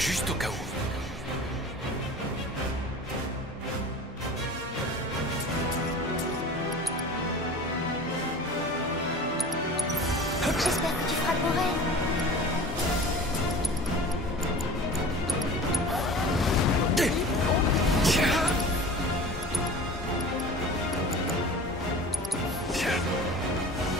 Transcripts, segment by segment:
juste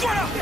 Voilà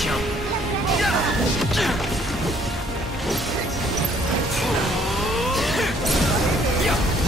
chien.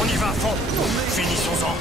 On y va à fond. Finissons-en.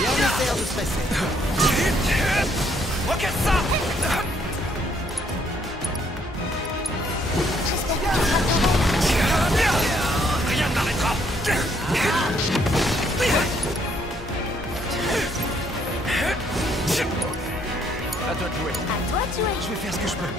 De tu rattraperas. Rien ne m'arrêtera À toi. À toi de. Je vais faire ce que je peux.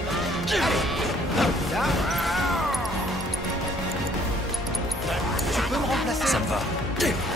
Tu peux me remplacer Ça me va. Tranquille.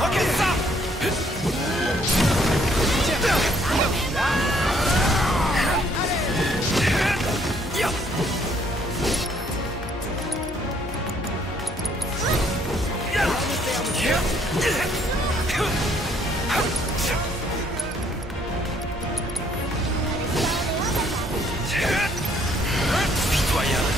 Ok,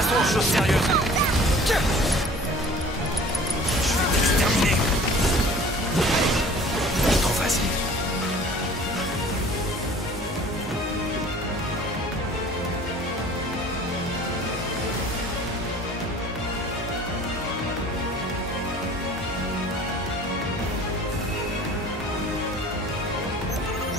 Passons aux choses sérieuses.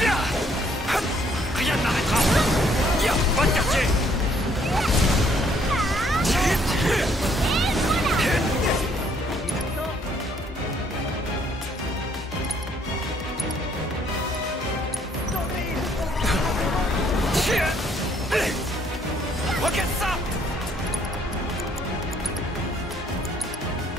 Rien ne m'arrêtera Ya,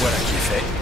Voilà qui est fait.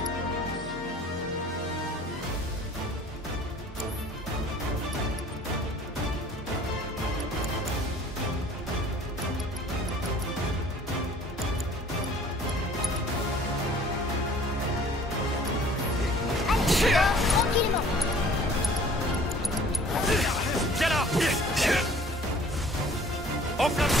Offener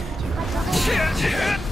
Rien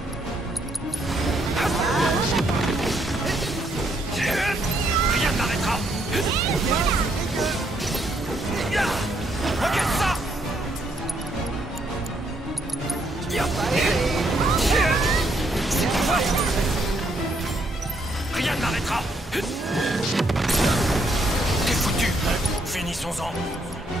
Profitons-en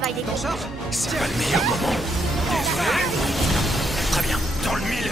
travail C'est pas le meilleur moment. Désolé. Très bien, dans le mille.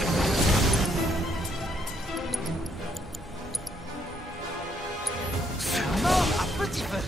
Mort à petit feu.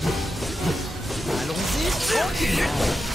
Allons-y, tranquille.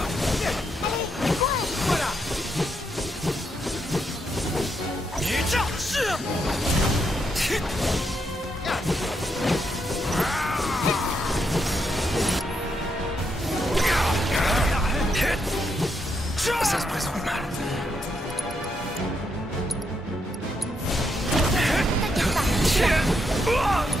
Ugh!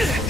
Ah!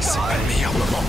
C'est pas le meilleur moment.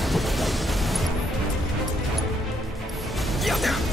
Garde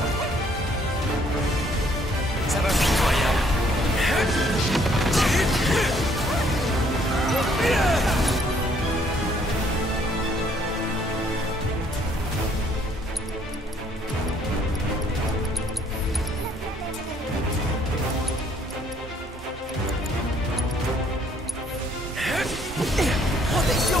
Protection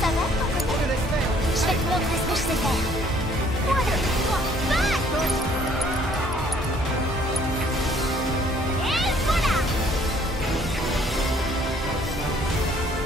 Ça va Je vais te montrer ce que je sais faire Back Et voilà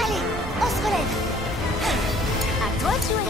Allez, on se relève. À toi de jouer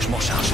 Je m'en charge.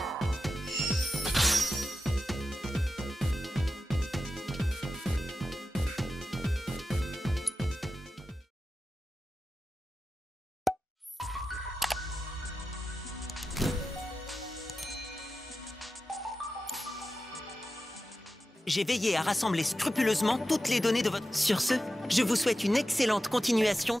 J'ai veillé à rassembler scrupuleusement toutes les données de votre... Sur ce, je vous souhaite une excellente continuation